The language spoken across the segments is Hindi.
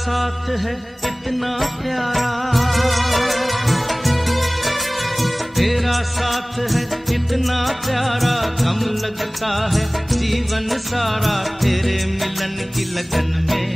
साथ है इतना प्यारा। तेरा साथ है इतना प्यारा, कम लगता है जीवन सारा। तेरे मिलन की लगन में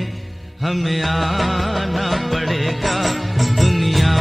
हमें आना पड़ेगा दुनिया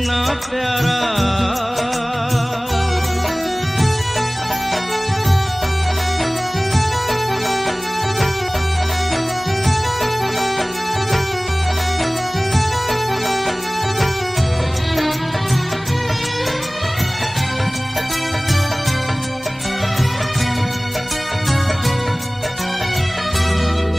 कितना प्यारा।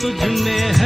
तुझ में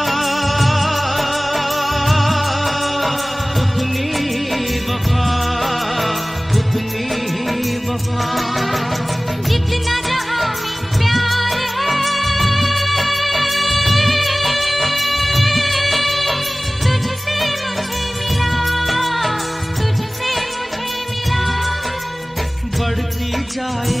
जाए।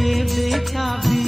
ये बेताबी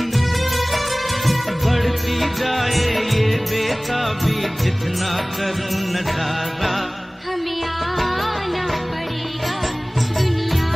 बढ़ती जाए ये बेताबी जितना करूँ नज़ारा। हमें आना पड़ेगा दुनिया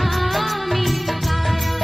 में दोबारा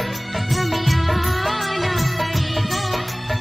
हमें आना पड़ेगा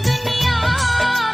दुनिया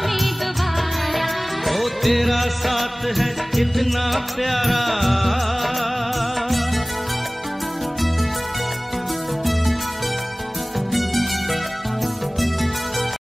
में दोबारा। ओ तेरा साथ है कितना प्यारा।